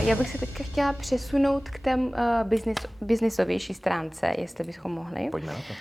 já bych se teďka chtěla přesunout k té uh, business, biznisovější stránce, jestli bychom mohli. Pojďme na to.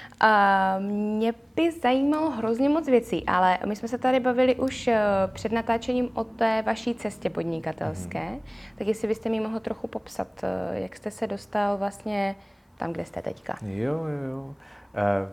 Uh, mě by zajímalo hrozně moc věcí, ale my jsme se tady bavili už uh, před natáčením o té vaší cestě podnikatelské, mm-hmm. tak jestli byste mi mohl trochu popsat, uh, jak jste se dostal vlastně tam, kde jste teďka. Jo, jo, jo. Uh,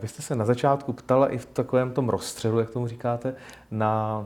vy jste se na začátku ptala i v takovém tom rozstřelu, jak tomu říkáte, na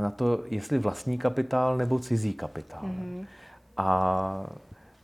na to, jestli vlastní kapitál nebo cizí kapitál. Mm-hmm. A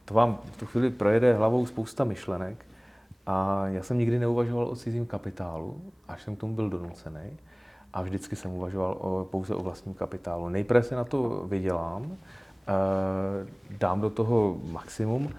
to vám v tu chvíli projede hlavou spousta myšlenek. A já jsem nikdy neuvažoval o cizím kapitálu, až jsem k tomu byl donucený. A vždycky jsem uvažoval o, pouze o vlastním kapitálu. Nejprve se na to vydělám, eh, dám do toho maximum,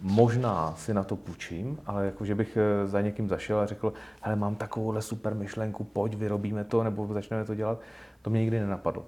možná si na to půjčím, ale jako, že bych eh, za někým zašel a řekl, hele, mám takovouhle super myšlenku, pojď, vyrobíme to, nebo začneme to dělat, to mě nikdy nenapadlo.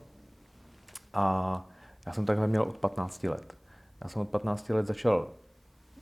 A já jsem takhle měl od 15 let. Já jsem od 15 let začal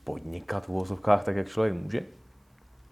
podnikat v úvozovkách tak, jak člověk může.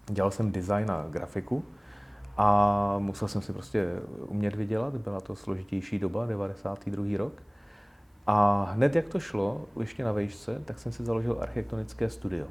Dělal jsem design a grafiku a musel jsem si prostě umět vydělat. Byla to složitější doba, 92. rok. A hned jak to šlo, ještě na vejšce, tak jsem si založil architektonické studio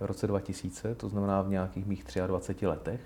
v roce 2000, to znamená v nějakých mých 23 letech.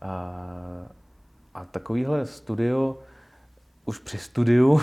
A, a takovýhle studio, už při studiu,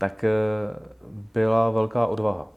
tak eh, byla velká odvaha.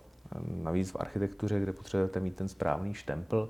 Navíc v architektuře, kde potřebujete mít ten správný štempel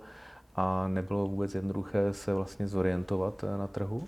a nebylo vůbec jednoduché se vlastně zorientovat eh, na trhu.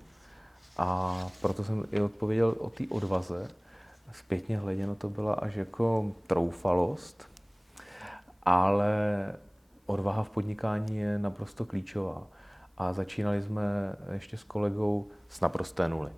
A proto jsem i odpověděl o té odvaze, zpětně hleděno to byla až jako troufalost, ale odvaha v podnikání je naprosto klíčová. A začínali jsme ještě s kolegou s naprosté nuly.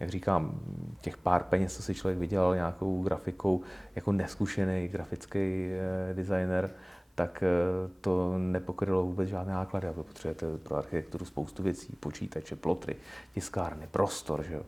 Jak říkám, těch pár peněz, co si člověk vydělal nějakou grafikou, jako neskušený grafický eh, designer, tak eh, to nepokrylo vůbec žádné náklady. A potřebujete pro architekturu spoustu věcí, počítače, plotry, tiskárny, prostor. Že jo?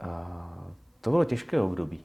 A to bylo těžké období.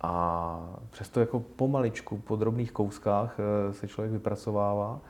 A přesto jako pomaličku, po drobných kouskách eh, se člověk vypracovává.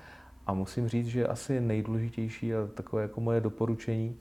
A musím říct, že asi nejdůležitější a takové jako moje doporučení,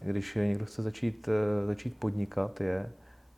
když někdo chce začít, eh, začít podnikat, je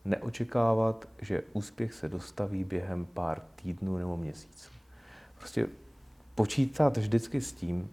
neočekávat, že úspěch se dostaví během pár týdnů nebo měsíců. Prostě počítat vždycky s tím,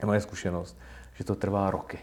je moje zkušenost, že to trvá roky.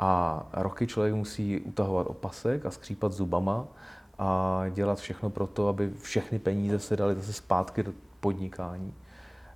A roky člověk musí utahovat opasek a skřípat zubama a dělat všechno pro to, aby všechny peníze se daly zase zpátky do podnikání.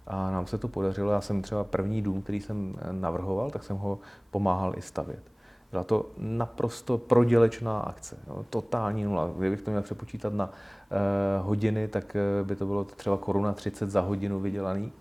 A nám se to podařilo. Já jsem třeba první dům, který jsem navrhoval, tak jsem ho pomáhal i stavět. Byla to naprosto prodělečná akce, jo, totální nula. Kdybych to měl přepočítat na eh, hodiny, tak eh, by to bylo třeba koruna 30 za hodinu vydělaný.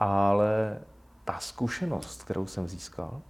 Ale ta zkušenost, kterou jsem získal,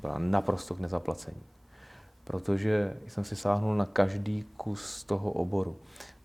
byla naprosto k nezaplacení. Protože jsem si sáhnul na každý kus toho oboru.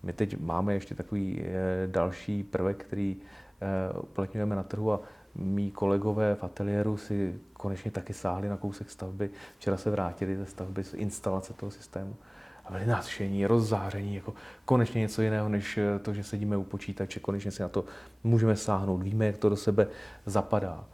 My teď máme ještě takový eh, další prvek, který eh, uplatňujeme na trhu a mý kolegové v ateliéru si konečně taky sáhli na kousek stavby. Včera se vrátili ze stavby, z instalace toho systému a byli nadšení, rozzáření, jako konečně něco jiného, než eh, to, že sedíme u počítače, konečně si na to můžeme sáhnout, víme, jak to do sebe zapadá.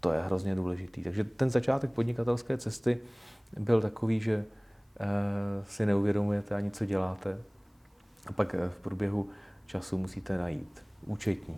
To je hrozně důležitý. Takže ten začátek podnikatelské cesty byl takový, že eh, si neuvědomujete ani, co děláte. A pak eh, v průběhu času musíte najít účetní,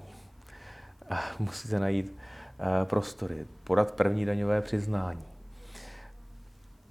musíte najít eh, prostory, podat první daňové přiznání.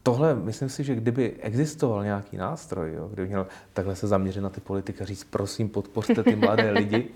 Tohle, myslím si, že kdyby existoval nějaký nástroj, jo, kdyby měl takhle se zaměřit na ty politiky a říct, prosím, podpořte ty mladé lidi,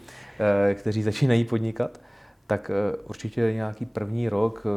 kteří začínají podnikat, tak eh, určitě nějaký první rok, eh,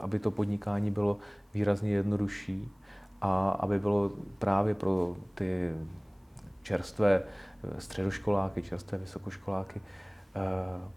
aby to podnikání bylo výrazně jednodušší a aby bylo právě pro ty čerstvé eh, středoškoláky, čerstvé vysokoškoláky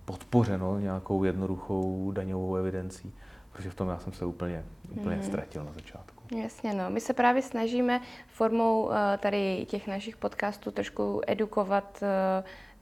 podpořeno nějakou jednoduchou daňovou evidencí, protože v tom já jsem se úplně, úplně mm. ztratil na začátku. Jasně, no. My se právě snažíme formou tady těch našich podcastů trošku edukovat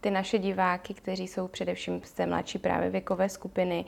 ty naše diváky, kteří jsou především z té mladší právě věkové skupiny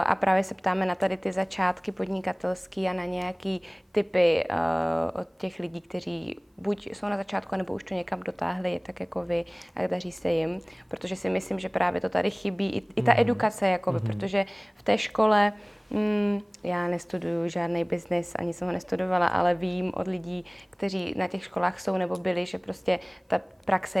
a právě se ptáme na tady ty začátky podnikatelský a na nějaký typy uh, od těch lidí, kteří buď jsou na začátku, nebo už to někam dotáhli, tak jako vy, a daří se jim, protože si myslím, že právě to tady chybí, i, i ta mm. edukace, jako mm. protože v té škole mm, já nestuduju žádný biznis, ani jsem ho nestudovala, ale vím od lidí, kteří na těch školách jsou nebo byli, že prostě ta praxe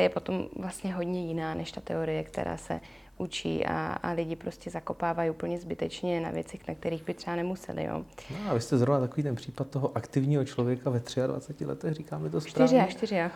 je potom vlastně hodně jiná než ta teorie, která se učí a, a lidi prostě zakopávají úplně zbytečně na věcech, na kterých by třeba nemuseli. Jo. No a vy jste zrovna takový ten případ toho aktivního člověka ve 23 letech, říká mi to správně? Čtyři, čtyři.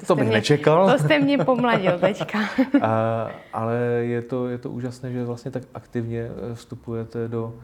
To, to bych mě, nečekal. To jste mě pomladil teďka. a, ale je to, je to úžasné, že vlastně tak aktivně eh, vstupujete do,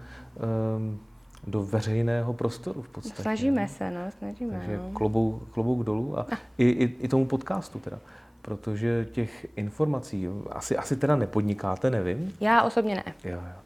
um, do veřejného prostoru v podstatě. Snažíme se, no, snažíme. Takže no. klobouk, klobouk dolů a, a. I, i, i tomu podcastu teda protože těch informací, asi, asi teda nepodnikáte, nevím. Já osobně ne. Jo, jo.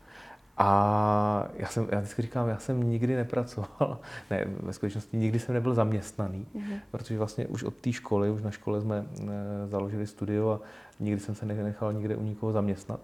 A já, jsem, já vždycky říkám, já jsem nikdy nepracoval, ne, ve skutečnosti nikdy jsem nebyl zaměstnaný, mm-hmm. protože vlastně už od té školy, už na škole jsme e, založili studio a nikdy jsem se nenechal nikde u nikoho zaměstnat.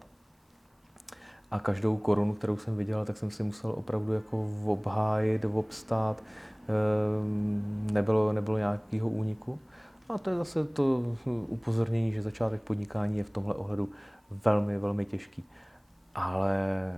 A každou korunu, kterou jsem vydělal, tak jsem si musel opravdu jako obhájit, obstát, e, nebylo, nebylo nějakého úniku. A to je zase to upozornění, že začátek podnikání je v tomhle ohledu velmi, velmi těžký. Ale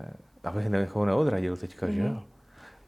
abych někoho neodradil teďka, mm-hmm. že mhm.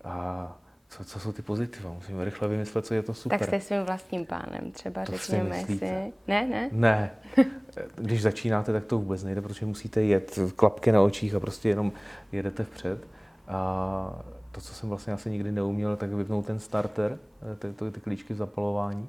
A co, co jsou ty pozitiva? Musíme rychle vymyslet, co je to super. Tak jste svým vlastním pánem třeba, to řekněme si. Ne, ne? Ne. Když začínáte, tak to vůbec nejde, protože musíte jet klapky na očích a prostě jenom jedete vpřed. A to, co jsem vlastně asi nikdy neuměl, tak vypnout ten starter, ty, ty, ty klíčky v zapalování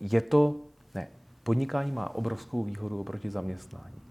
je to, ne, podnikání má obrovskou výhodu oproti zaměstnání.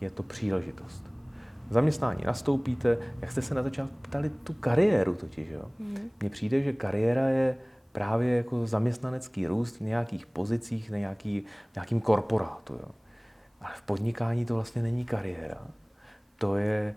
Je to příležitost. Zaměstnání nastoupíte, jak jste se na začátku ptali, tu kariéru totiž, jo. Mm. Mně přijde, že kariéra je právě jako zaměstnanecký růst v nějakých pozicích, na nějaký, nějakým korporátu, jo. Ale v podnikání to vlastně není kariéra. To je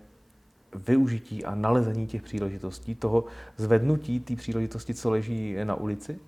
využití a nalezení těch příležitostí, toho zvednutí té příležitosti, co leží na ulici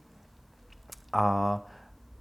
a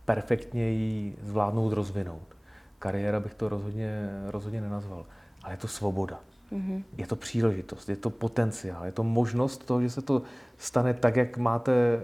perfektně ji zvládnout, rozvinout. Kariéra bych to rozhodně, rozhodně nenazval, ale je to svoboda. Mm-hmm. Je to příležitost, je to potenciál, je to možnost toho, že se to stane tak, jak máte e,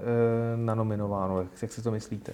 nanominováno, jak, jak si to myslíte.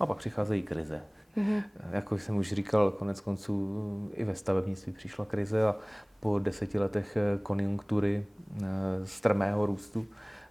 A pak přicházejí krize. Mm-hmm. Jako jsem už říkal, konec konců i ve stavebnictví přišla krize a po deseti letech eh, konjunktury eh, strmého růstu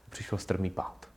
přišel strmý pád.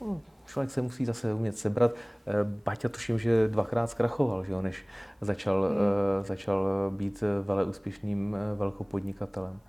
No, člověk se musí zase umět sebrat. Eh, Baťa tuším, že dvakrát zkrachoval, že jo, než začal, mm. začal být vele úspěšným velkopodnikatelem.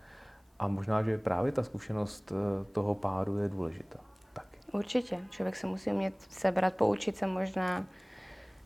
A možná, že právě ta zkušenost toho pádu je důležitá. Taky. Určitě. Člověk se musí umět sebrat, poučit se možná.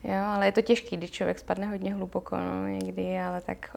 Jo, ale je to těžké, když člověk spadne hodně hluboko no, někdy, ale tak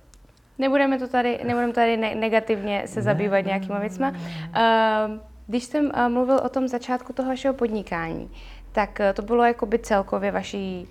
Nebudeme to tady, nebudeme tady negativně se zabývat nějakýma věcma. Ehm, když jsem eh, mluvil o tom začátku toho vašeho podnikání, tak eh, to bylo jakoby celkově vaší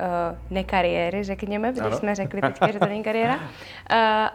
uh, nekariéry, řekněme, když jsme řekli teďka, že to není kariéra, uh,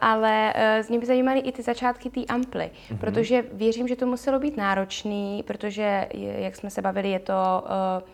ale uh, z mě by zajímaly i ty začátky té amply, mm-hmm. protože věřím, že to muselo být náročný, protože, jak jsme se bavili, je to uh,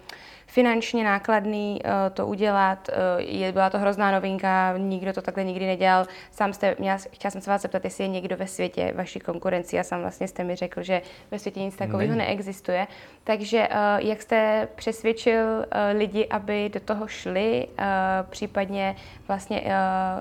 finančně nákladný uh, to udělat. Uh, je, byla to hrozná novinka, nikdo to takhle nikdy nedělal. Sám jste, měla, chtěla jsem se vás zeptat, jestli je někdo ve světě vaší konkurenci a sám vlastně jste mi řekl, že ve světě nic takového ne. neexistuje. Takže uh, jak jste přesvědčil uh, lidi, aby do toho šli, uh, případně vlastně, uh,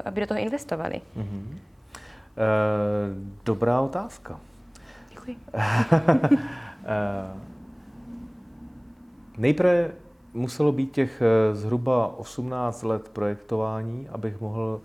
aby do toho investovali? Mm-hmm. Uh, dobrá otázka. Děkuji. uh, nejprve muselo být těch eh, zhruba 18 let projektování, abych mohl,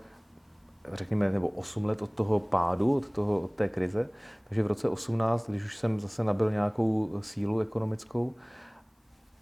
řekněme, nebo 8 let od toho pádu, od, toho, od té krize. Takže v roce 18, když už jsem zase nabil nějakou sílu ekonomickou,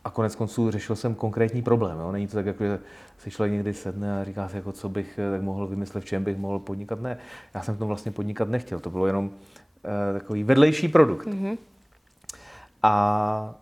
a konec konců řešil jsem konkrétní problém. Jo? Není to tak, jako, že si člověk někdy sedne a říká si, jako, co bych eh, tak mohl vymyslet, v čem bych mohl podnikat. Ne, já jsem v tom vlastně podnikat nechtěl. To bylo jenom eh, takový vedlejší produkt. Mm-hmm. A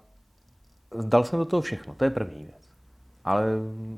Dal jsem do toho všechno, to je první věc. Ale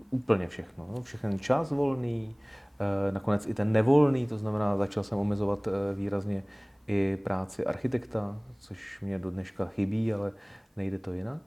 úplně všechno. No. Všechny čas volný, eh, nakonec i ten nevolný, to znamená, začal jsem omezovat eh, výrazně i práci architekta, což mě do dneška chybí, ale nejde to jinak.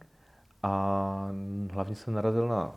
A hlavně jsem narazil na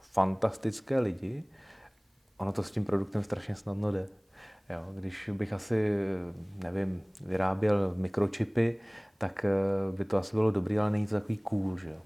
fantastické lidi. Ono to s tím produktem strašně snadno jde. Jo, když bych asi, nevím, vyráběl mikročipy, tak eh, by to asi bylo dobrý, ale není to takový cool, že jo.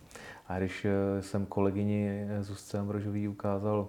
A když eh, jsem kolegyni Zuzce Ambrožový ukázal,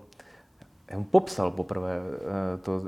já mu popsal poprvé eh, to,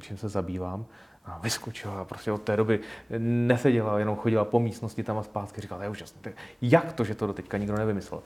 čím se zabývám, a vyskočila a prostě od té doby neseděla, jenom chodila po místnosti tam a zpátky, říkala, to je úžasné, jak to, že to do teďka nikdo nevymyslel.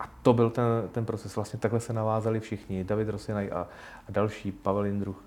A to byl ten, ten proces, vlastně takhle se navázali všichni, David Rosinaj a, a další, Pavel Jindruch.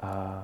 A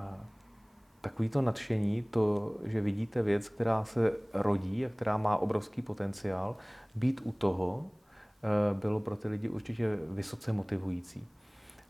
takový to nadšení, to, že vidíte věc, která se rodí a která má obrovský potenciál, být u toho, eh, bylo pro ty lidi určitě vysoce motivující.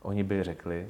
Oni by řekli,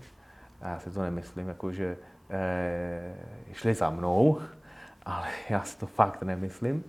a já si to nemyslím, jako že eh, šli za mnou, ale já si to fakt nemyslím,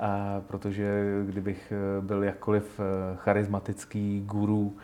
a protože kdybych eh, byl jakkoliv eh, charismatický guru,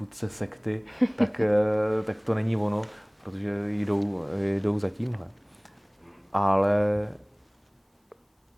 vůdce sekty, tak, tak to není ono, protože jdou, jdou za tímhle. Ale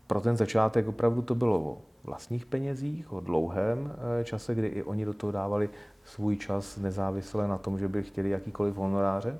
pro ten začátek opravdu to bylo o vlastních penězích, o dlouhém čase, kdy i oni do toho dávali svůj čas nezávisle na tom, že by chtěli jakýkoliv honoráře.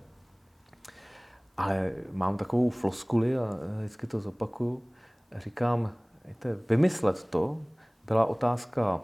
Ale mám takovou floskuli a vždycky to zopakuju. Říkám, víte, vymyslet to byla otázka,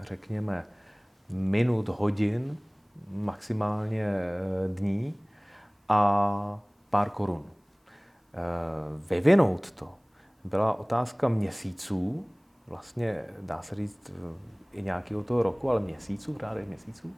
řekněme, minut, hodin, maximálně eh, dní a pár korun. Eh, vyvinout to byla otázka měsíců, vlastně dá se říct i nějakého toho roku, ale měsíců, řádech měsíců,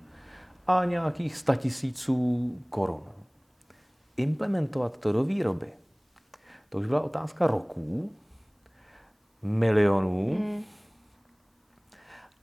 a nějakých statisíců korun. Implementovat to do výroby, to už byla otázka roků, milionů mm.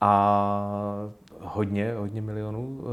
a hodně, hodně milionů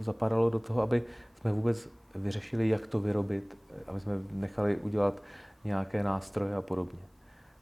e, zapadalo do toho, aby jsme vůbec vyřešili, jak to vyrobit, aby jsme nechali udělat nějaké nástroje a podobně.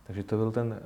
Takže to byl ten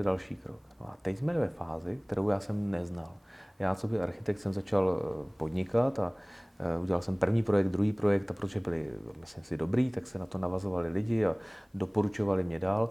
e, další krok. No a teď jsme ve fázi, kterou já jsem neznal. Já, co by architekt, jsem začal eh, podnikat a e, udělal jsem první projekt, druhý projekt a protože byli, myslím si, dobrý, tak se na to navazovali lidi a doporučovali mě dál.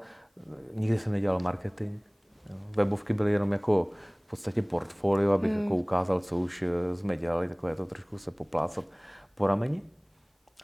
Nikdy jsem nedělal marketing. Jo. Webovky byly jenom jako v podstatě portfolio, abych hmm. jako ukázal, co už jsme dělali, takové to trošku se poplácat po rameni.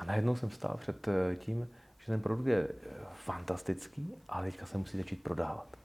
A najednou jsem stál před tím, že ten produkt je fantastický, ale teďka se musí začít prodávat.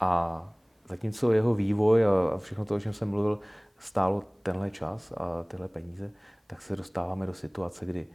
A zatímco jeho vývoj a všechno to, o čem jsem mluvil, stálo tenhle čas a tyhle peníze, tak se dostáváme do situace, kdy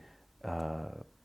eh,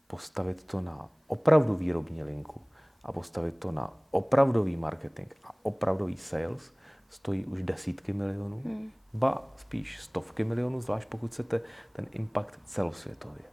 postavit to na opravdu výrobní linku a postavit to na opravdový marketing a opravdový sales stojí už desítky milionů, hmm. ba spíš stovky milionů, zvlášť pokud chcete ten impact celosvětově.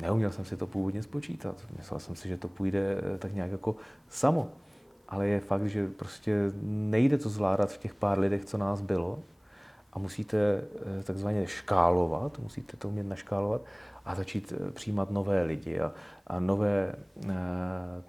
Neuměl jsem si to původně spočítat. Myslel jsem si, že to půjde eh, tak nějak jako samo. Ale je fakt, že prostě nejde to zvládat v těch pár lidech, co nás bylo. A musíte eh, takzvaně škálovat, musíte to umět naškálovat a začít eh, přijímat nové lidi a, a nové e,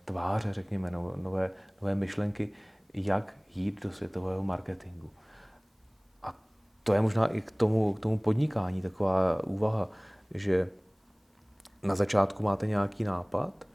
tváře, řekněme, no, nové, nové myšlenky, jak jít do světového marketingu. A to je možná i k tomu, k tomu podnikání taková úvaha, že na začátku máte nějaký nápad,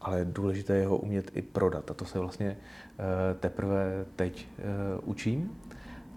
ale důležité je ho umět i prodat. A to se vlastně eh, teprve teď eh, učím.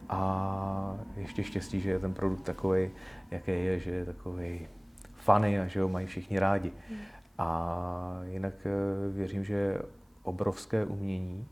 A ještě štěstí, že je ten produkt takový, jaký je, že je takový funny a že ho mají všichni rádi. Hmm. A jinak eh, věřím, že obrovské umění,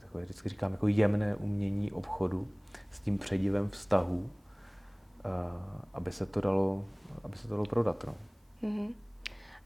takové vždycky říkám, jako jemné umění obchodu s tím předivem vztahu, aby se to dalo, aby se to dalo prodat. No. Mm-hmm.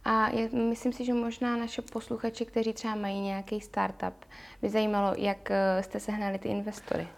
A je, myslím si, že možná naše posluchači, kteří třeba mají nějaký startup, by zajímalo, jak eh, jste sehnali ty investory.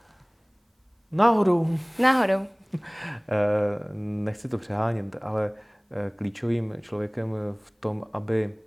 Náhodou. Náhodou. Eh, nechci to přehánět, ale eh, klíčovým člověkem v tom, aby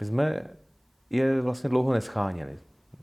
my jsme je vlastně dlouho nescháněli.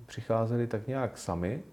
Přicházeli tak nějak sami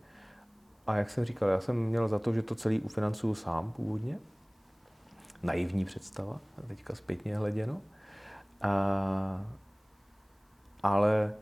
a jak jsem říkal, já jsem měl za to, že to celý ufinancuju sám původně. Naivní představa, teďka zpětně hleděno. A, ale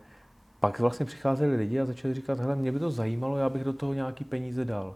pak vlastně přicházeli lidi a začali říkat, hele, mě by to zajímalo, já bych do toho nějaký peníze dal.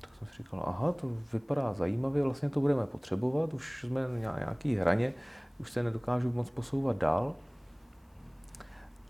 Tak jsem si říkal, aha, to vypadá zajímavě, vlastně to budeme potřebovat, už jsme na nějaký hraně, už se nedokážu moc posouvat dál.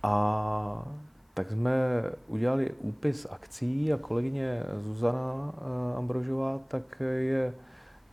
A tak jsme udělali úpis akcí a kolegyně Zuzana eh, Ambrožová tak je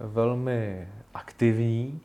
velmi aktivní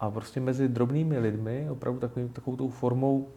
A prostě mezi drobnými lidmi, opravdu takovým, takovou tou formou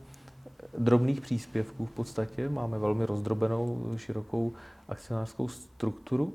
drobných příspěvků v podstatě, máme velmi rozdrobenou, širokou akcionářskou strukturu,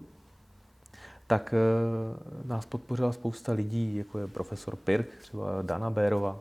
tak eh, nás podpořila spousta lidí, jako je profesor Pirk, třeba Dana Bérova,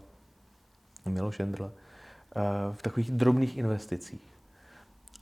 Miloš Endrle, eh, v takových drobných investicích.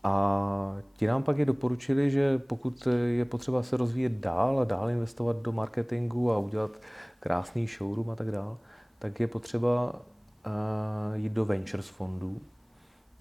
A ti nám pak je doporučili, že pokud je potřeba se rozvíjet dál a dál investovat do marketingu a udělat krásný showroom a tak dál, tak je potřeba uh, jít do ventures fondů.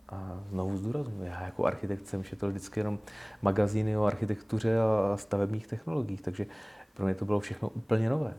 A znovu zdůraznuju, já jako architekt jsem četl vždycky jenom magazíny o architektuře a stavebních technologiích, takže pro mě to bylo všechno úplně nové.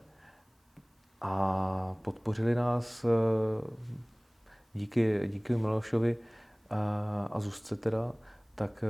A podpořili nás díky, díky Milošovi a, a Zuzce teda, tak eh,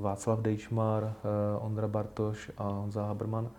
Václav Dejčmar, eh, Ondra Bartoš a Honza Haberman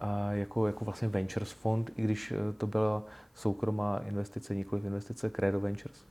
a jako, jako vlastně Ventures fond, i když eh, to byla soukromá investice, nikoli investice Credo Ventures.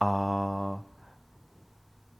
A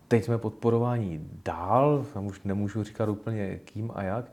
teď jsme podporování dál, tam už nemůžu říkat úplně kým a jak,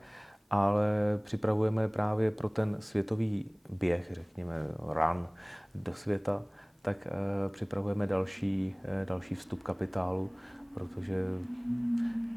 ale připravujeme právě pro ten světový běh, řekněme, run do světa, tak uh, připravujeme další, uh, další vstup kapitálu, protože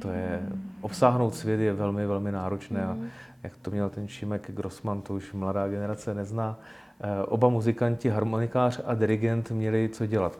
to je, obsáhnout svět je velmi, velmi náročné a jak to měl ten Šimek Grossman, to už mladá generace nezná, uh, oba muzikanti, harmonikář a dirigent měli co dělat.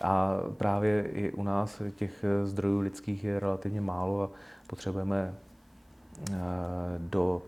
A právě i u nás těch zdrojů lidských je relativně málo a potřebujeme do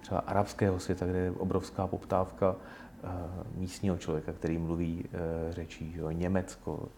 třeba arabského světa, kde je obrovská poptávka, Eh, místního člověka, který mluví eh, řečí, jo, Německo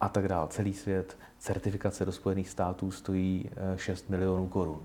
a tak dále, celý svět. Certifikace do Spojených států stojí 6 eh, milionů korun,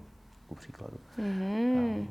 ku příkladu. Mm-hmm.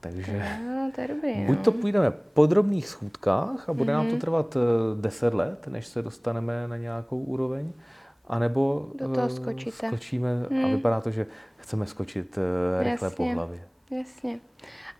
Takže no, to je dobrý, buď to půjdeme po drobných schůdkách a bude mm-hmm. nám to mhm. trvat 10 let, než se dostaneme na nějakou úroveň, anebo Do toho skočíte. skočíme mm. a mhm. vypadá to, že chceme skočit rychle Jasně. po hlavě. Jasně.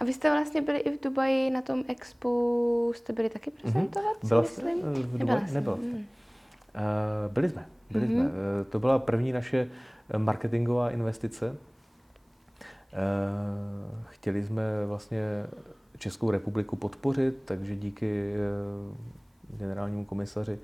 A vy jste vlastně byli i v Dubaji na tom expu, jste byli taky mhm. prezentovat, mm-hmm. Byla myslím? Jste v Dubaji? Nebyla jste. Mm. Uh, byli jsme, byli mm-hmm. jsme. Uh, to byla první naše marketingová investice. Uh, chtěli jsme vlastně Českou republiku podpořit, takže díky uh, generálnímu komisaři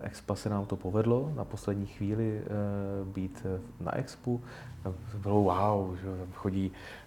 Expa se nám to povedlo na poslední chvíli být na Expu. Bylo wow, že chodí Eh,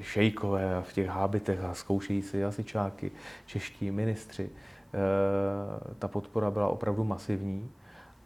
šejkové v těch hábitech a zkoušejí si jasičáky, čeští ministři. Eh, ta podpora byla opravdu masivní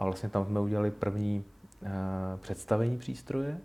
a vlastně tam jsme udělali první eh, představení přístroje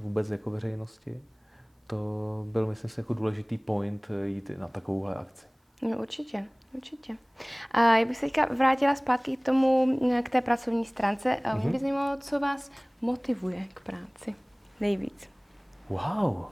vůbec jako veřejnosti. To byl, myslím si, jako důležitý point jít na takovouhle akci. No, určitě, určitě. A já bych se teďka vrátila zpátky k tomu, k té pracovní stránce. A mě mm-hmm. by zajímalo, co vás motivuje k práci nejvíc wow,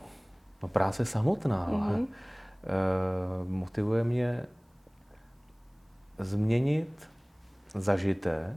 no práce samotná, mm-hmm. e, motivuje mě změnit zažité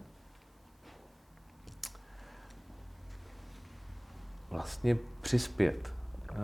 vlastně přispět eh,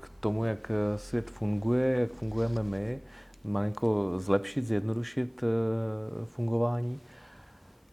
k tomu, jak svět funguje, jak fungujeme my, malinko zlepšit, zjednodušit eh, fungování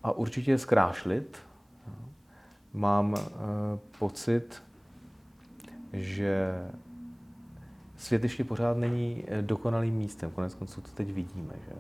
a určitě zkrášlit. Mám pocit, že svět ještě pořád není eh, dokonalým místem. Konec konců to teď vidíme. Že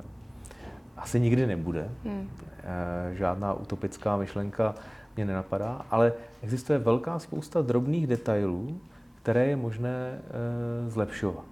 Asi nikdy nebude. Hmm. Eh, žádná utopická myšlenka mě nenapadá, ale existuje velká spousta drobných detailů, které je možné eh, zlepšovat.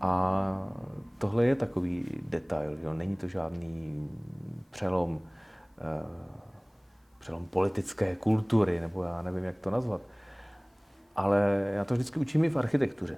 A tohle je takový detail, jo? není to žádný přelom, přelom politické kultury, nebo já nevím, jak to nazvat ale já to vždycky učím i v architektuře.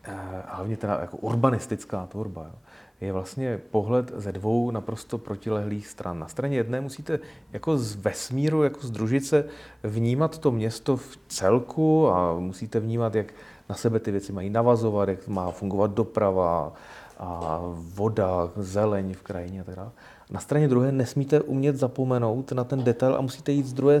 Eh, hlavně teda jako urbanistická tvorba. Jo. Je vlastně pohled ze dvou naprosto protilehlých stran. Na straně jedné musíte jako z vesmíru, jako z družice vnímat to město v celku a musíte vnímat, jak na sebe ty věci mají navazovat, jak má fungovat doprava a voda, zeleň v krajině a tak dále. Na straně druhé nesmíte umět zapomenout na ten detail a musíte jít z druhé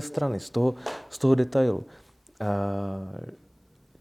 strany, z toho, z toho detailu. Eh,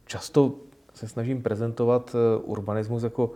často se snažím prezentovat eh, urbanismus jako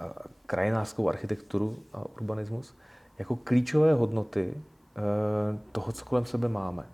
eh, krajinářskou architekturu a urbanismus jako klíčové hodnoty toho, co kolem sebe máme.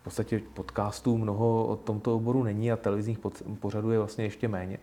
V podstatě podcastů mnoho o tomto oboru není a televizních pořadů je vlastně ještě méně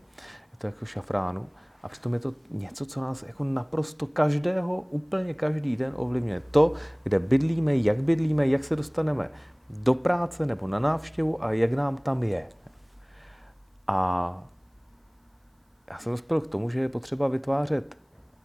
to jako šafránu. A přitom je to něco, co nás jako naprosto každého, úplně každý den ovlivňuje. To, kde bydlíme, jak bydlíme, jak se dostaneme do práce nebo na návštěvu a jak nám tam je. A já jsem dospěl k tomu, že je potřeba vytvářet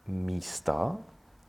místa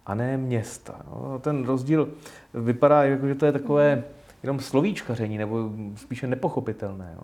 a ne města. No, ten rozdíl vypadá, jako, že to je takové jenom slovíčkaření nebo spíše nepochopitelné. Jo.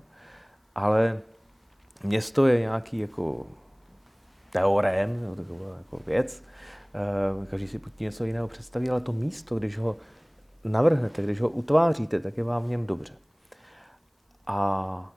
Ale město je nějaký jako teorém, jo, taková jako věc, eh, každý si pod tím něco jiného představí, ale to místo, když ho navrhnete, když ho utváříte, tak je vám v něm dobře. A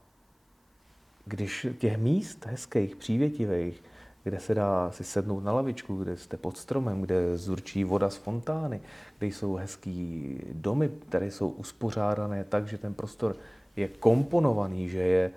když těch míst hezkých, přívětivých, kde se dá si sednout na lavičku, kde jste pod stromem, kde zurčí voda z fontány, kde jsou hezký domy, které jsou uspořádané tak, že ten prostor je komponovaný, že je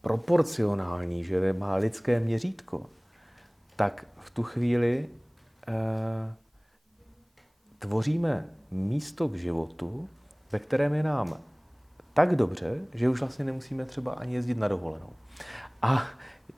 proporcionální, že má lidské měřítko, tak v tu chvíli eh, tvoříme místo k životu, ve kterém je nám tak dobře, že už vlastně nemusíme třeba ani jezdit na dovolenou. A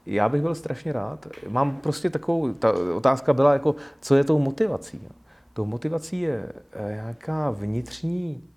já bych byl strašně rád. Mám prostě takovou, ta otázka byla jako, co je tou motivací. Tou motivací je eh, nějaká vnitřní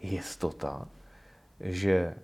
jistota, že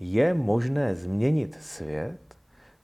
je možné změnit svět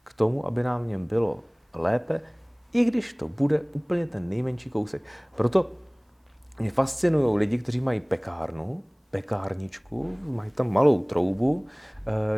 k tomu, aby nám v něm bylo lépe, i když to bude úplně ten nejmenší kousek. Proto mě fascinují lidi, kteří mají pekárnu, pekárničku, mají tam malou troubu,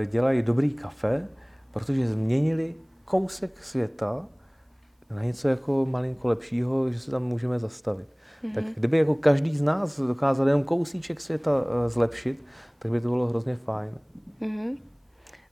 eh, dělají dobrý kafe, protože změnili kousek světa na něco jako malinko lepšího, že se tam můžeme zastavit. Mm-hmm. Tak kdyby jako každý z nás dokázal jenom kousíček světa eh, zlepšit, tak by to bylo hrozně fajn. Mm-hmm.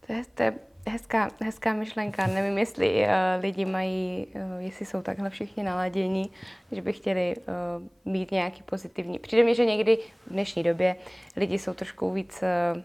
To, je, to je hezká, hezká myšlenka. Nevím, jestli uh, lidi mají, uh, jestli jsou takhle všichni naladění, že by chtěli uh, mít nějaký pozitivní. Přijde mi, že někdy v dnešní době lidi jsou trošku víc uh,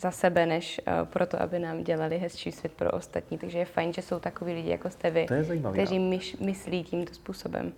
za sebe, než uh, pro to, aby nám dělali hezčí svět pro ostatní. Takže je fajn, že jsou takový lidi, jako jste vy, to je zajímavý, kteří myš, myslí tímto způsobem.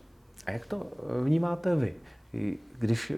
A jak to vnímáte vy? Když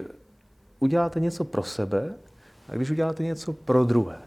uděláte něco pro sebe a když uděláte něco pro druhé,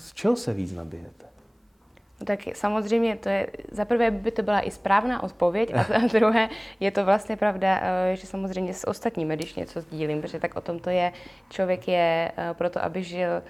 z čeho se víc nabijete? No tak samozřejmě to je, za prvé by to byla i správná odpověď a za druhé je to vlastně pravda, eh, že samozřejmě s ostatními, když něco sdílím, protože tak o tom to je, člověk je eh, proto, aby žil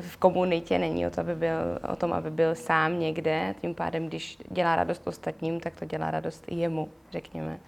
v komunitě, není o, to, aby byl, o tom, aby byl sám někde, tím pádem, když dělá radost ostatním, tak to dělá radost i jemu, řekněme.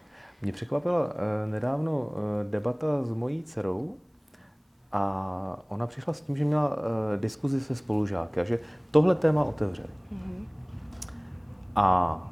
Mě překvapila eh, nedávno debata s mojí dcerou, a ona přišla s tím, že měla uh, diskuzi se spolužáky a že tohle téma otevřeli. Mm-hmm. A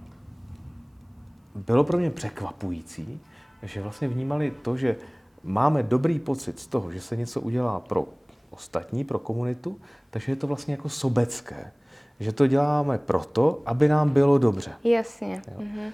bylo pro mě překvapující, že vlastně vnímali to, že máme dobrý pocit z toho, že se něco udělá pro ostatní, pro komunitu, takže je to vlastně jako sobecké. Že to děláme proto, aby nám bylo dobře. Jasně. Mm-hmm.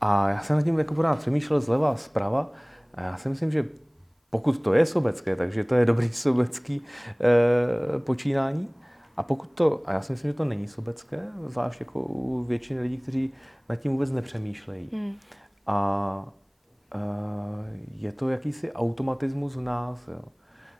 A já jsem nad tím jako pořád přemýšlel zleva a zprava a já si myslím, že pokud to je sobecké, takže to je dobrý sobecký e, počínání. A pokud to, a já si myslím, že to není sobecké, zvlášť jako u většiny lidí, kteří nad tím vůbec nepřemýšlejí. Hmm. A e, je to jakýsi automatismus v nás, jo.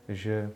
že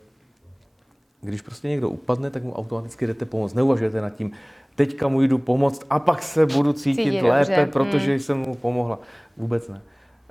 když prostě někdo upadne, tak mu automaticky jdete pomoct. Neuvažujete nad tím, teďka mu jdu pomoct a pak se budu cítit Cítí lépe, dobře. protože hmm. jsem mu pomohla. Vůbec ne.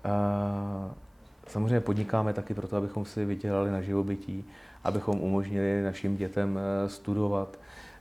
E, Samozřejmě podnikáme taky proto, abychom si vydělali na živobytí, abychom umožnili našim dětem eh, studovat,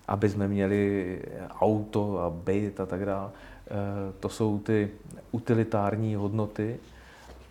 aby jsme měli auto a byt a tak dále. Eh, to jsou ty utilitární hodnoty,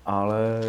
ale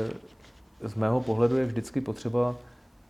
z mého pohledu je vždycky potřeba,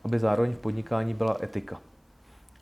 aby zároveň v podnikání byla etika.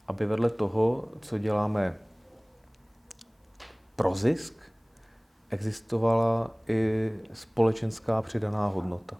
Aby vedle toho, co děláme pro zisk, existovala i společenská přidaná hodnota.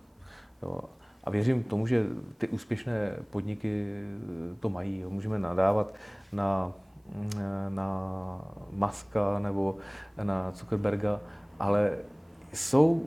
Jo. A věřím tomu, že ty úspěšné podniky to mají. Jo. Můžeme nadávat na, na Maska nebo na Zuckerberga, ale jsou,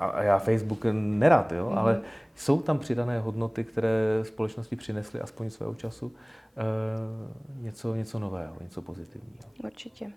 a já Facebook nerad, jo, mm-hmm. ale jsou tam přidané hodnoty, které společnosti přinesly aspoň svého času e, něco, něco nového, něco pozitivního. Určitě.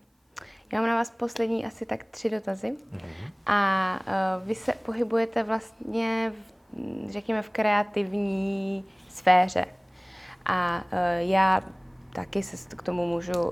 Já mám na vás poslední asi tak tři dotazy. Mm-hmm. A uh, vy se pohybujete vlastně v řekněme, v kreativní sféře. A uh, já taky se k tomu můžu uh,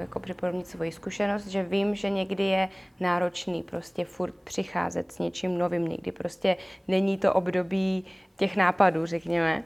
jako připomínit svoji zkušenost, že vím, že někdy je náročný prostě furt přicházet s něčím novým, někdy prostě není to období těch nápadů, řekněme.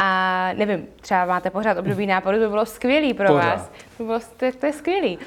A nevím, třeba máte pořád období nápadu, to by bylo skvělý pro pořád. vás. To, bylo, to, to je skvělý. Uh,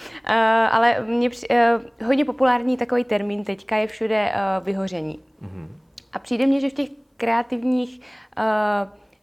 ale mě, uh, hodně populární takový termín teďka je všude uh, vyhoření. Mm-hmm. A přijde mně, že v těch kreativních uh,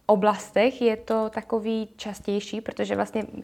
oblastech je to takový častější, protože vlastně uh,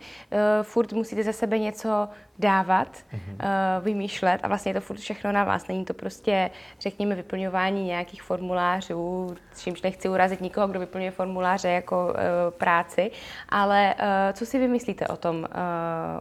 furt musíte ze sebe něco dávat, mm-hmm. uh, vymýšlet a vlastně je to furt všechno na vás. Není to prostě, řekněme, vyplňování nějakých formulářů, čímž nechci urazit nikoho, kdo vyplňuje formuláře jako uh, práci, ale uh, co si vymyslíte o tom, uh,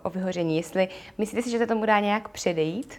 o vyhoření? Jestli myslíte si, že se tomu dá nějak předejít?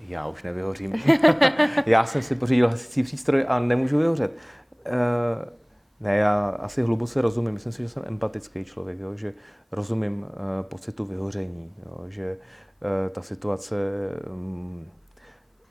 Já už nevyhořím. Já jsem si pořídil hasicí přístroj a nemůžu vyhořet. Uh, ne, já asi hluboce rozumím. Myslím si, že jsem empatický člověk, jo? že rozumím uh, pocitu vyhoření, jo? že uh, ta situace um,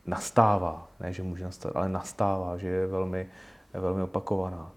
nastává, ne, že může nastat, ale nastává, že je velmi, velmi opakovaná.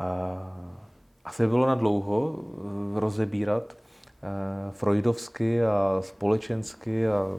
Uh, asi bylo na dlouho uh, rozebírat uh, freudovsky a společensky a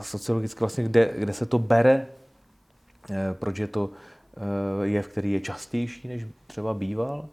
sociologicky vlastně, kde, kde se to bere, uh, proč je to Eh, jev, který je častější, než třeba býval,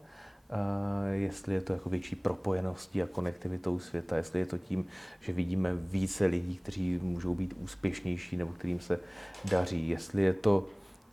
eh, jestli je to jako větší propojeností a konektivitou světa, jestli je to tím, že vidíme více lidí, kteří můžou být úspěšnější nebo kterým se daří, jestli je to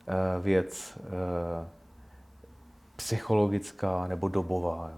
eh, věc psychologická nebo dobová.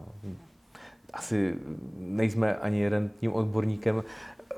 Asi nejsme ani jeden tím odborníkem,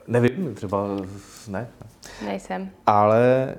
nevím, třeba ne. Nejsem. Ale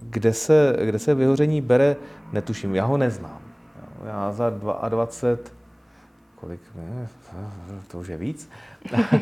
kde se, kde se vyhoření bere, netuším, já ho neznám. Já za 22, kolik, ne, to už je víc,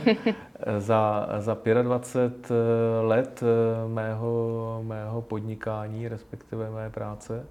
za, za 25 let mého, mého podnikání, respektive mé práce,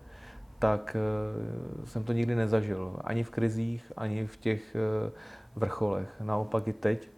tak eh, jsem to nikdy nezažil. Ani v krizích, ani v těch eh, vrcholech. Naopak i teď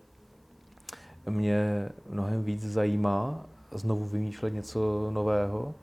mě mnohem víc zajímá znovu vymýšlet něco nového,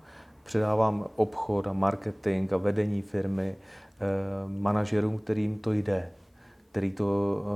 předávám obchod a marketing a vedení firmy eh, manažerům, kterým to jde, který to eh,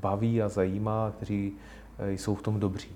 baví a zajímá, kteří eh, jsou v tom dobří.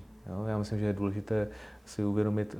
Já myslím, že je důležité si uvědomit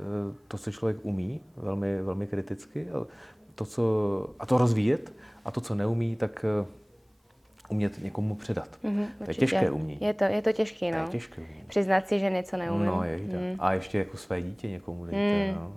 to, co člověk umí, velmi, velmi kriticky, to, co, a to rozvíjet, a to, co neumí, tak umět někomu předat. Mm-hmm, to je těžké umění. Je to, je to těžké, no. To je těžké umění. Přiznat si, že něco neumím. No, je, mm. A ještě jako své dítě někomu dejte. Mm. No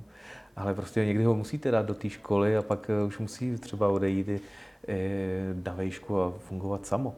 ale prostě někdy ho musíte dát do té školy a pak eh, už musí třeba odejít i na vejšku a fungovat samo.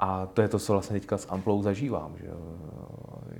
A to je to, co vlastně teďka s Amplou zažívám. Že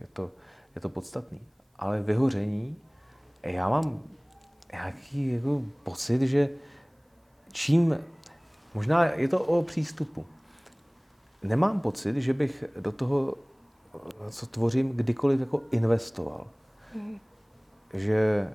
je, to, je to podstatný. Ale vyhoření, já mám nějaký jako pocit, že čím, možná je to o přístupu. Nemám pocit, že bych do toho, co tvořím, kdykoliv jako investoval. Mm. Že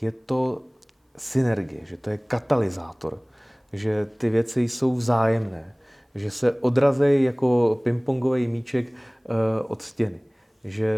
je to synergie, že to je katalyzátor, že ty věci jsou vzájemné, že se odrazejí jako pingpongový míček uh, od stěny. Že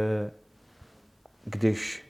když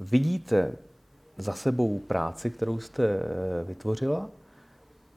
vidíte za sebou práci, kterou jste uh, vytvořila,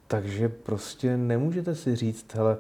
takže prostě nemůžete si říct, hele,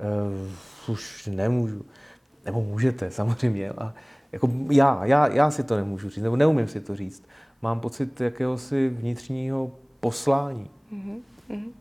uh, už nemůžu. Nebo můžete, samozřejmě. A jako já, já, já si to nemůžu říct, nebo neumím si to říct mám pocit jakéhosi vnitřního poslání. Mm-hmm.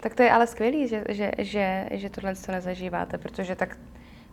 Tak to je ale skvělý, že, že, že, že tohle to nezažíváte, protože tak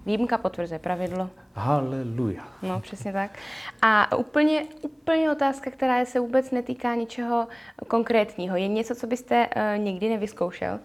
výjimka potvrzuje pravidlo. Haleluja. No, přesně tak. A úplně, úplně otázka, která se vůbec netýká ničeho konkrétního. Je něco, co byste uh, nikdy nevyzkoušel?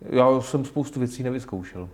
Já jsem spoustu věcí nevyzkoušel.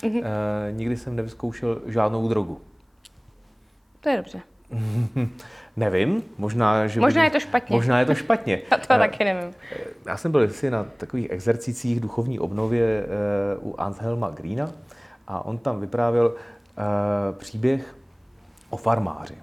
Mm-hmm. Uh, nikdy jsem nevyzkoušel žádnou drogu. To je dobře. Nevím, možná, že... Možná je to špatně. Možná je to špatně. Já to taky nevím. Já jsem byl si na takových exercicích duchovní obnově uh, u Anselma Greena a on tam vyprávěl příběh o farmáři.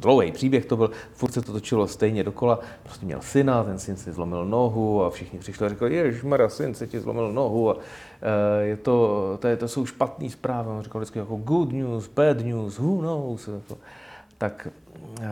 Dlouhý příběh to byl, furt se to točilo stejně dokola, prostě měl syna, ten syn si zlomil nohu a všichni přišli a řekli, jež Mara, syn se ti zlomil nohu a uh, je to, to, je, to jsou špatné zprávy. On říkal vždycky jako good news, bad news, who knows. Tak e,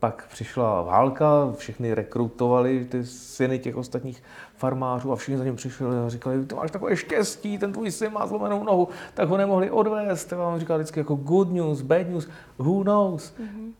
pak přišla válka, všichni rekrutovali ty syny těch ostatních farmářů a všichni za ním přišli a říkali, ty máš takové štěstí, ten tvůj syn má zlomenou nohu, tak ho nemohli odvést. A vám říkal vždycky jako good news, bad news, who knows. Mm-hmm.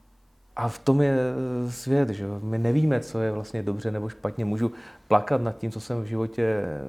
A v tom je eh, svět, že My nevíme, co je vlastně dobře nebo špatně. Můžu plakat nad tím, co jsem v životě eh,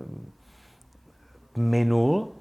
minul,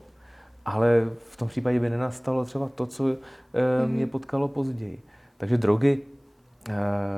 ale v tom případě by nenastalo třeba to, co mm-hmm. mě potkalo později. Takže drogy,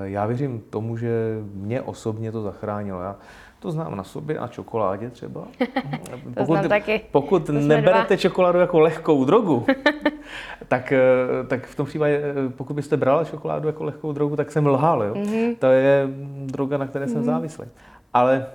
já věřím tomu, že mě osobně to zachránilo. Já to znám na sobě, a čokoládě třeba. pokud taky. pokud neberete dva. čokoládu jako lehkou drogu, tak, eh, tak v tom případě, eh, pokud byste brala čokoládu jako lehkou drogu, tak jsem lhal. Jo? Mm-hmm. To je droga, na které mm-hmm. jsem mhm. závislý. Ale,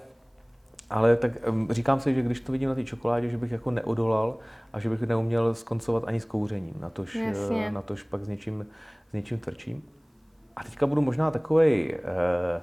ale tak říkám si, že když to vidím na té čokoládě, že bych jako neodolal a že bych neuměl skoncovat ani s kouřením, natož, eh, natož pak s něčím, s něčím tvrdším. A teďka budu možná takovej eh,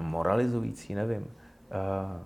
moralizující, nevím. Eh,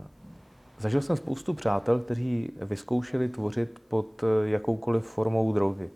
zažil jsem spoustu přátel, kteří vyzkoušeli tvořit pod eh, jakoukoliv formou drogy.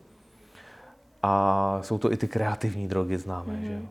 A jsou to i ty kreativní drogy známé, mm-hmm. že jo.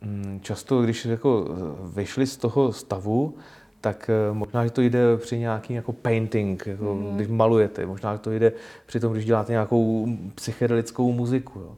Mm, často, když jako vyšli z toho stavu, tak eh, možná, že to jde při nějakým jako painting, jako mm-hmm. když malujete, možná, že to jde při tom, když děláte nějakou psychedelickou muziku, jo.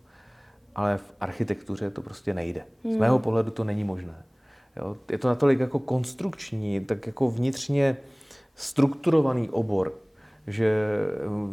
Ale v architektuře to prostě nejde. Z mm. mého pohledu to není možné. Jo? Je to natolik jako konstrukční, tak jako vnitřně strukturovaný obor, že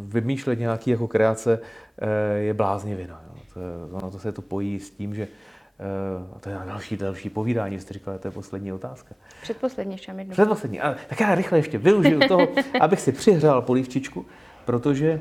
vymýšlet nějaký jako kreace eh, je bláznivina. Jo? To, ono to se to pojí s tím, že a eh, to je další, další povídání, jste říkala, to je poslední otázka. Předposlední ještě jednu. Předposlední. A, tak já rychle ještě využiju toho, abych si přihřál polívčičku, protože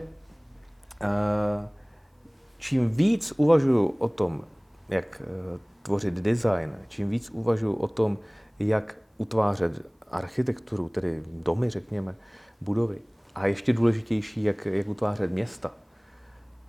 uh, čím víc uvažuju o tom, jak tvořit design, čím víc uvažuji o tom, jak utvářet architekturu, tedy domy, řekněme, budovy, a ještě důležitější, jak, jak utvářet města,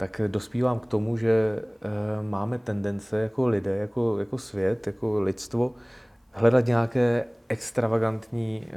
tak dospívám k tomu, že e, máme tendence jako lidé, jako, jako svět, jako lidstvo, hledat nějaké extravagantní e,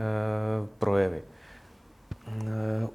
projevy. E,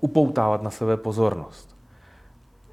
upoutávat na sebe pozornost.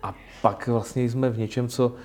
A pak vlastně jsme v něčem, co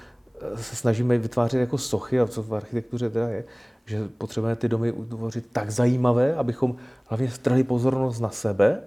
se snažíme vytvářet jako sochy, a co v architektuře teda je, že potřebujeme ty domy utvořit tak zajímavé, abychom hlavně strhli pozornost na sebe,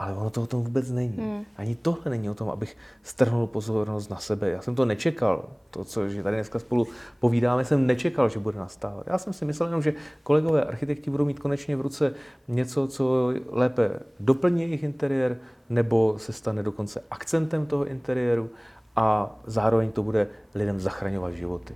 ale ono to o tom vůbec není. Hmm. Ani tohle není o tom, abych strhnul pozornost na sebe. Já jsem to nečekal. To, co že tady dneska spolu povídáme, jsem nečekal, že bude nastávat. Já jsem si myslel jenom, že kolegové architekti budou mít konečně v ruce něco, co lépe doplní jejich interiér, nebo se stane dokonce akcentem toho interiéru a zároveň to bude lidem zachraňovat životy.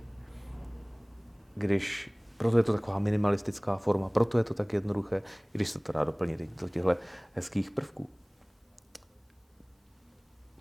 Když, proto je to taková minimalistická forma, proto je to tak jednoduché, když se to dá doplnit do těchto hezkých prvků.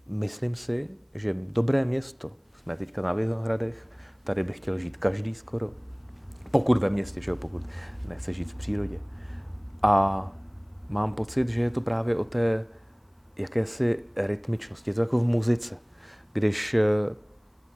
Myslím si, že dobré město, jsme teďka na Vinohradech, tady bych chtěl žít každý skoro, pokud ve městě, že jo, pokud nechce žít v přírodě. A mám pocit, že je to právě o té jakési rytmičnosti. Je to jako v muzice. Když eh,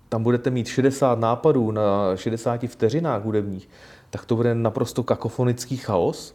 tam budete mít 60 nápadů na 60 vteřinách hudebních, tak to bude naprosto kakofonický chaos,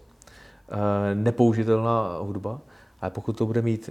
eh, nepoužitelná hudba. Ale pokud to bude mít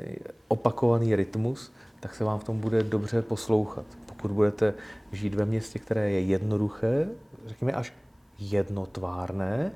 opakovaný rytmus, tak se vám v tom bude dobře poslouchat. Pokud budete žít ve městě, které je jednoduché, řekněme až jednotvárné,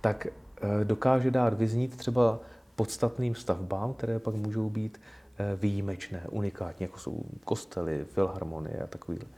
tak eh, dokáže dát vyznít třeba podstatným stavbám, které pak můžou být výjimečné, unikátní, jako jsou kostely, filharmonie a takovýhle.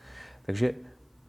Takže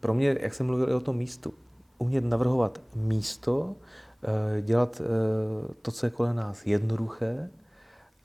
pro mě, jak jsem mluvil i o tom místu, umět navrhovat místo, eh, dělat eh, to, co je kolem nás jednoduché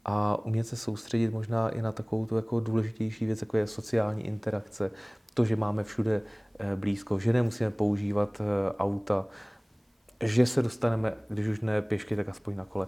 a umět se soustředit možná i na takovou tu jako důležitější věc, jako je sociální interakce, to, že máme všude blízko, že nemusíme používat auta, že se dostaneme, když už ne pěšky, tak aspoň na kole.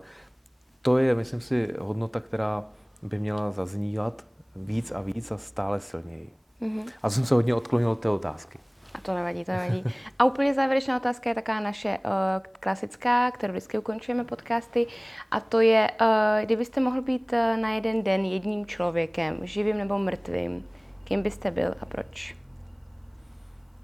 To je, myslím si, hodnota, která by měla zaznívat víc a víc a stále silněji. Mm-hmm. A jsem se hodně odklonil od té otázky. A to nevadí, to nevadí. A úplně závěrečná otázka je taková naše uh, klasická, kterou vždycky ukončujeme podcasty. A to je, uh, kdybyste mohl být uh, na jeden den jedním člověkem, živým nebo mrtvým, kým byste byl a proč?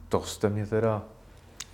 To jste mě teda...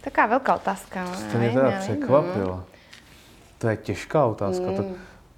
Taková velká otázka. To jste mě teda překvapila. No. To je těžká otázka. Mm. To,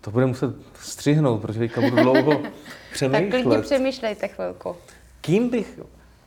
to bude muset střihnout, protože teďka budu dlouho přemýšlet. tak klidně přemýšlejte chvilku. Kým bych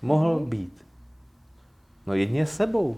mohl být? No jedně sebou.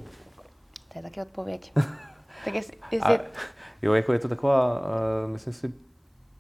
To je taky odpověď. tak jestli, jestli... A, jo, jako je to taková, uh, myslím si,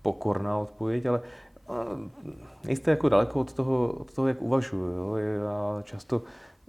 pokorná odpověď, ale uh, nejste jako daleko od toho, od toho jak uvažuju. Jo? Já často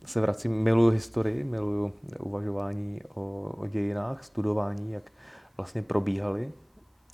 se vracím, miluju historii, miluju uvažování o, o dějinách, studování, jak vlastně probíhaly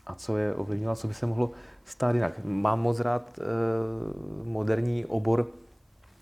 a co je ovlivnilo, co by se mohlo stát jinak. Mám moc rád uh, moderní obor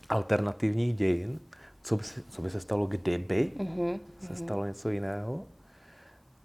alternativních dějin, co by se, co by se stalo, kdyby mm-hmm. se stalo něco jiného.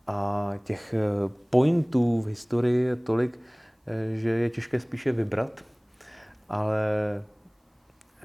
A těch eh, pointů v historii je tolik, eh, že je těžké spíše vybrat. Ale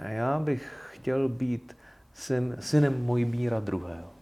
já bych chtěl být syn, synem Mojbíra druhého.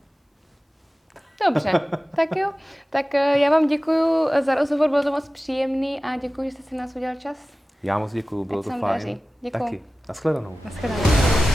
Dobře, tak jo. Tak eh, já vám děkuji za rozhovor, bylo to moc příjemný a děkuji, že jste si nás udělal čas. Já moc děkuji, bylo Ať to fajn. Děkuji. Taky. Naschledanou. Naschledanou.